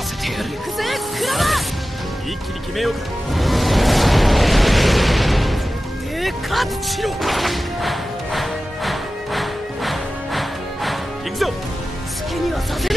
させてやる行くぜクラマ一気に決めようかえー、カッしろ行くぞ好きにはさせね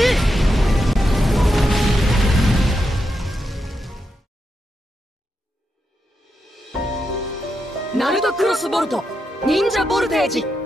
えナルトクロスボルト忍者ボルテージ。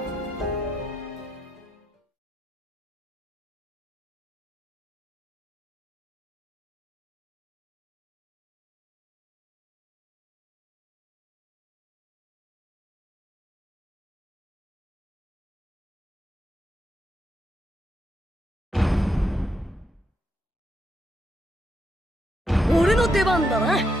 出番だな。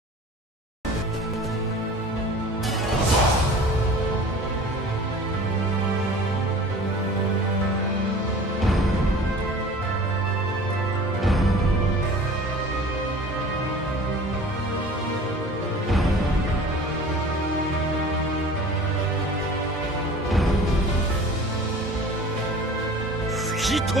き止めこ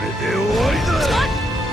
れで終わりだ。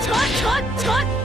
ちょちょっちょっちょっ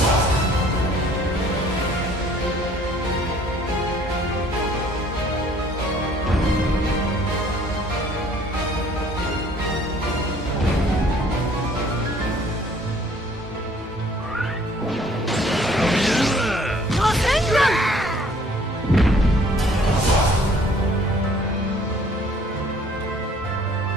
Wow.